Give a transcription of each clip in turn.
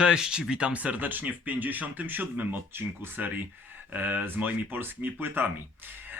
Cześć, witam serdecznie w 57. odcinku serii e, z moimi polskimi płytami.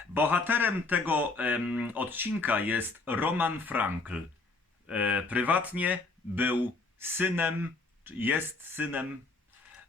Bohaterem tego odcinka jest Roman Frankl. E, prywatnie był synem, jest synem,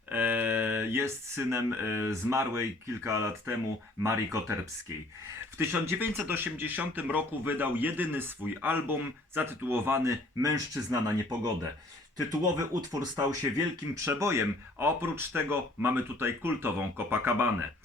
e, jest synem zmarłej kilka lat temu Marii Koterbskiej. W 1980 roku wydał jedyny swój album zatytułowany Mężczyzna na niepogodę. Tytułowy utwór stał się wielkim przebojem, a oprócz tego mamy tutaj kultową Copacabanę.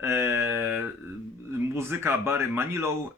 E, muzyka Bary Manilow,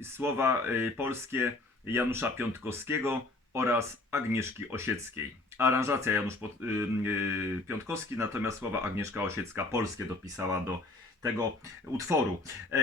e, słowa e, polskie Janusza Piątkowskiego oraz Agnieszki Osieckiej. Aranżacja Janusz y, y, Piątkowski, natomiast słowa Agnieszka Osiecka polskie dopisała do tego utworu. E,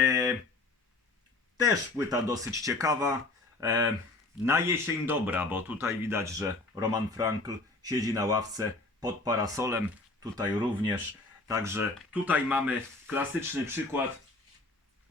też płyta dosyć ciekawa. E, na jesień dobra, bo tutaj widać, że Roman Frankl siedzi na ławce pod parasolem. Tutaj również. Także tutaj mamy klasyczny przykład.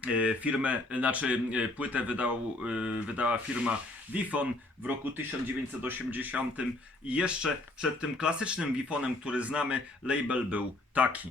E, Firmę, znaczy e, płytę wydał, e, wydała firma Wifon w roku 1980 i jeszcze przed tym klasycznym Wifonem, który znamy, label był taki.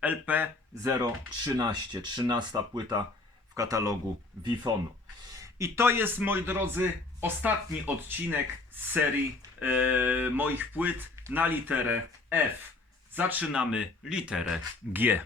LP 013, 13 płyta w katalogu Wifonu. I to jest, moi drodzy, ostatni odcinek z serii e, moich płyt na literę F. Zaczynamy literę G.